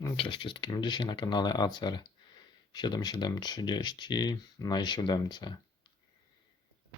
No, Cześć wszystkim. Dzisiaj na kanale Acer 7730 na i7.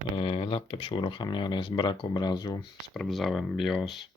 Yy, Laptop się uruchamia, ale jest brak obrazu. Sprawdzałem BIOS.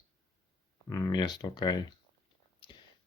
Mm, Jest ok.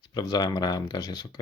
Sprawdzałem RAM, też jest ok.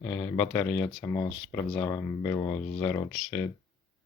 Yy, Baterię CMOS sprawdzałem, było 0,3.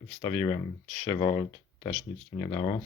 Wstawiłem 3V, też nic tu nie dało.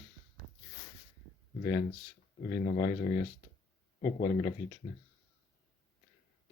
Więc Winowizu jest układ graficzny.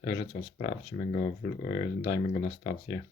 Także co, sprawdźmy go, y, dajmy go na stację.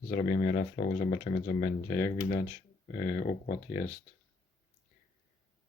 Zrobimy reflow, zobaczymy co będzie. Jak widać, y, układ jest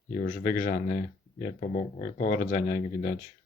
już wygrzany. Jak po, koło rdzenia, jak widać,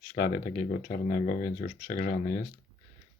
ślady takiego czarnego, więc już przegrzany jest.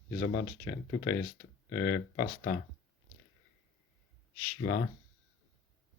I zobaczcie, tutaj jest y, pasta siła,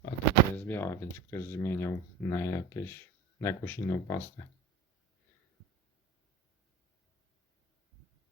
a tutaj jest biała, więc ktoś zmieniał na jakieś, na jakąś inną pastę.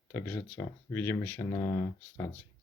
Także co, widzimy się na stacji.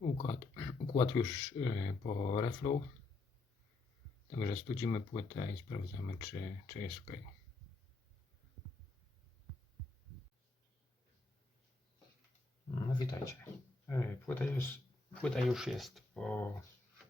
Układ, układ już y, po reflow. Także studzimy płytę i sprawdzamy, czy, czy jest ok. No witajcie. Y, Płyta już, płyta już jest po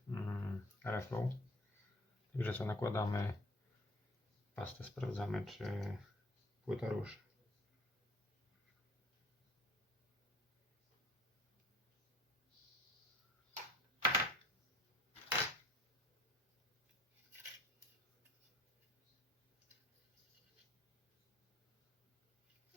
mm, reflow. Także co, nakładamy pastę, sprawdzamy, czy płyta ruszy.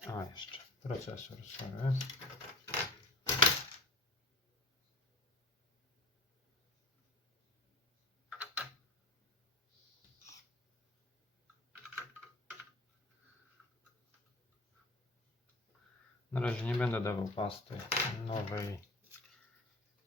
A jeszcze procesor sorry. Razie nie będę dawał pasty nowej.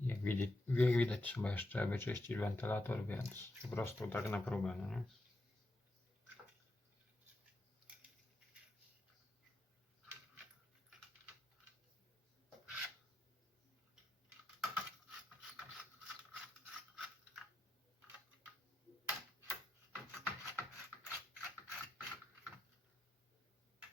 Jak widać, jak widać trzeba jeszcze wyczyścić wentylator, więc po prostu tak na próbę, no nie?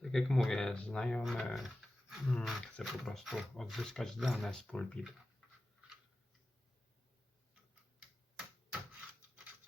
Tak jak mówię, znajomy mm, chce po prostu odzyskać dane z pulpitu,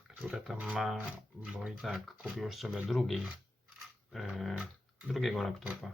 które tam ma, bo i tak kupił już sobie drugi, e, drugiego laptopa.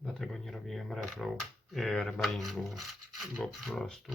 Dlatego nie robiłem reflow, e, rebalingu, bo po prostu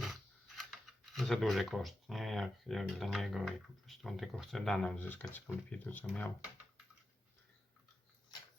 za duży koszt, nie? Jak, jak dla niego i po prostu on tylko chce dane odzyskać z pulpitu, co miał.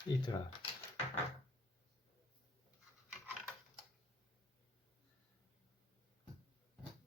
I tyle.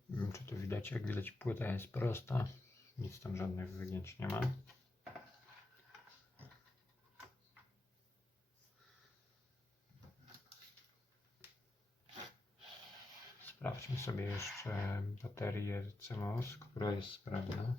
Nie wiem, czy tu widać, jak widać płyta jest prosta, nic tam żadnych wygięć nie ma. Sprawdźmy sobie jeszcze baterię CMOS, która jest sprawna.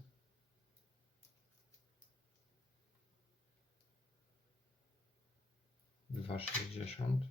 Dwa sześćdziesiąt.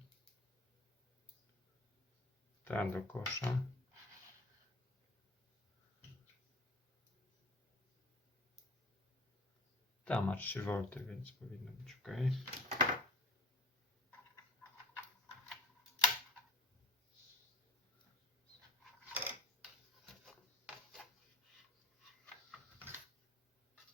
Ta do kosza. Ta ma 3 V, więc powinno być ok.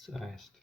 Co jest?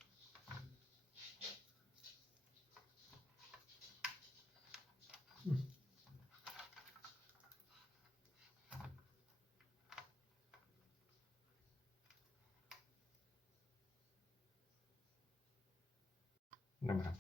Dobra.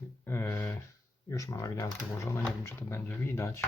Yy, już mamy gniazdo włożone. Nie wiem, czy to będzie widać.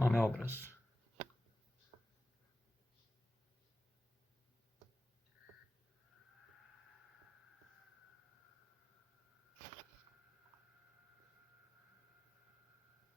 Mamy obraz.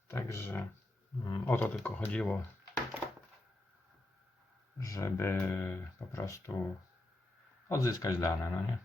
Także mm, o to tylko chodziło, żeby po prostu odzyskać dane, no nie?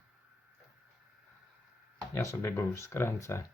Ja sobie go już skręcę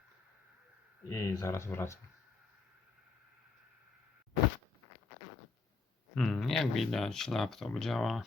i zaraz wracam. Hmm, jak widać, laptop działa.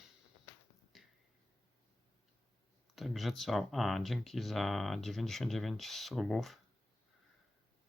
Także co? A, dzięki za 99 subów.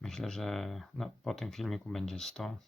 Myślę, że no, po tym filmiku będzie 100.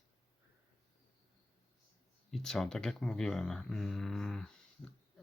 I co? Tak jak mówiłem, mm,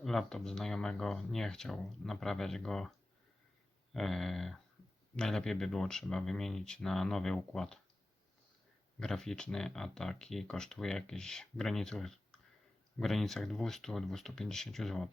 laptop znajomego nie chciał naprawiać go. E, najlepiej by było trzeba wymienić na nowy układ graficzny, a taki kosztuje jakieś w granicach, w granicach 200-250 zł.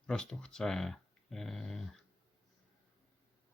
Po prostu chcę e,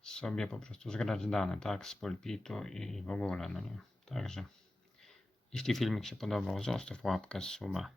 sobie po prostu zgrać dane, tak, z pulpitu i w ogóle, no nie. Także, jeśli filmik się podobał, zostaw łapkę, suba.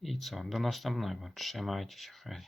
I co, do następnego. Trzymajcie się, hej.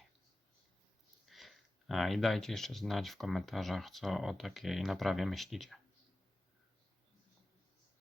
A i dajcie jeszcze znać w komentarzach, co o takiej naprawie myślicie.